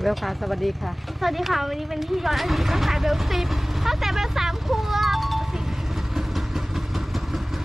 เวลค่ะ สวัสดีค่ะ สวัสดีค่ะ วันนี้เป็นที่ย้อนอดีตตั้งแต่เบลสิบตั้งแต่เบลสามขวบ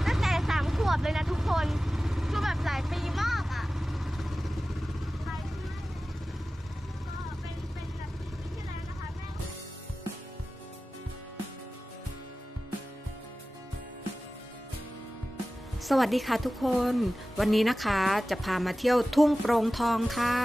ตั้งแต่สามขวบเลยนะทุกคนคือแบบหลายปีมากอะไปก็เป็นเป็นแบบปีที่แล้วนะคะแม่สวัสดีค่ะทุกคน วันนี้นะคะจะพามาเที่ยวทุ่งโปร่งทองค่ะ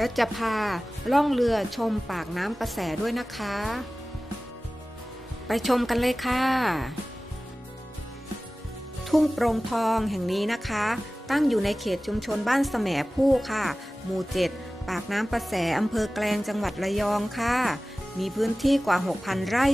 แล้วจะพาล่องเรือชมปากน้ำประแสด้วยนะคะ ไปชมกันเลยค่ะ ทุ่งโปร่งทองแห่งนี้นะคะ ตั้งอยู่ในเขตชุมชนบ้านแสมผู้ค่ะ หมู่ 7 ปากน้ำประแสอำเภอแกลงจังหวัดระยองค่ะ มีพื้นที่กว่า 6,000 ไร่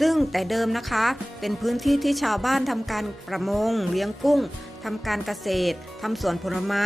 ซึ่งแต่เดิมนะคะเป็นพื้นที่ที่ชาวบ้านทำการประมง เลี้ยงกุ้งทำการเกษตรทำสวนผลไม้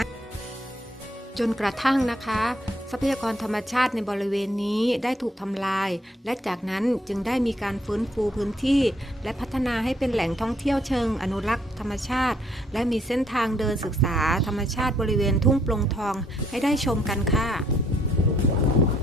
จนกระทั่งนะคะ ทรัพยากรธรรมชาติในบริเวณนี้ได้ถูกทำลาย และจากนั้นจึงได้มีการฟื้นฟูพื้นที่ และพัฒนาให้เป็นแหล่งท่องเที่ยวเชิงอนุรักษ์ธรรมชาติ และมีเส้นทางเดินศึกษาธรรมชาติบริเวณทุ่งปลงทองให้ได้ชมกันค่ะ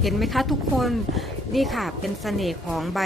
เห็นไหมคะทุกคนนี่ค่ะเป็นเสน่ห์ของใบ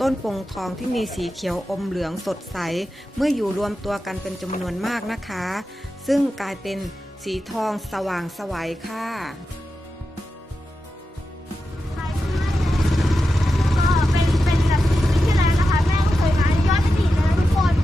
ต้นปงทองที่มีสีเขียวอมเหลืองสดใส เมื่ออยู่รวมตัวกันเป็นจำนวนมากนะคะ ซึ่งกลายเป็น สีทองสว่างสวัยค่ะ ก็เป็นเป็นแบบปีที่แล้วนะคะ แม่ก็เคยมาย้อนอดีตเลยนะทุกคน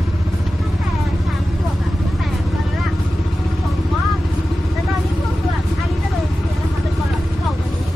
ตั้งแต่สามขวบอะตั้งแต่ตอนนั้นอะผมมากแล้วตอนนี้พวกแบบอันนี้จะเลยเสียนะคะเป็นคนแบบเก่ากว่านี้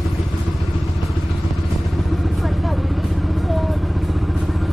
ส่วนเก่ากว่านี้ทุกคน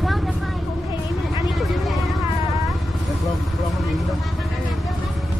เราจะไปกรุงเทพนี่อันนี้คุณแม่นะคะ ลองลองมาลิงดู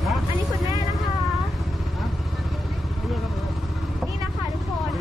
ฮะ อันนี้คุณแม่นะคะ เรื่องอะไร นี่นะคะทุกคน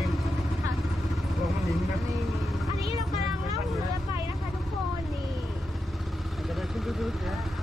ค่ะ ลองมาลิงนะ อันนี้เรากำลังล่องเรือไปนะคะทุกคนนี่ จะไ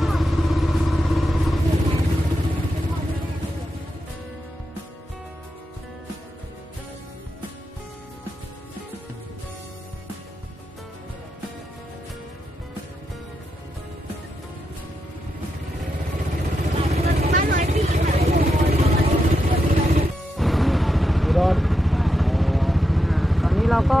เราก็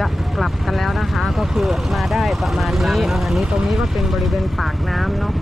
จะกลับกันแล้วนะคะ ก็คือมาได้ประมาณนี้อันนี้ตรงนี้ก็เป็นบริเวณปากน้ำเนาะ